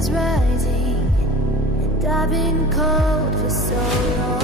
is rising, and I've been cold for so long.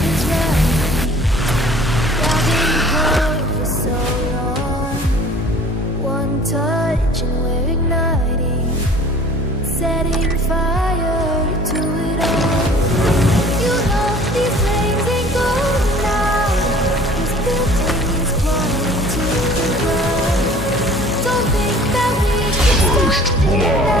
Come on.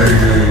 Hey.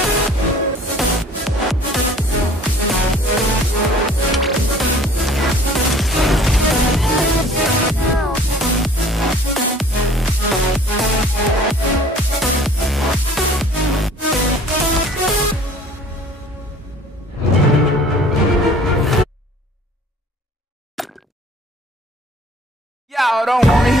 y'all don't wanna hear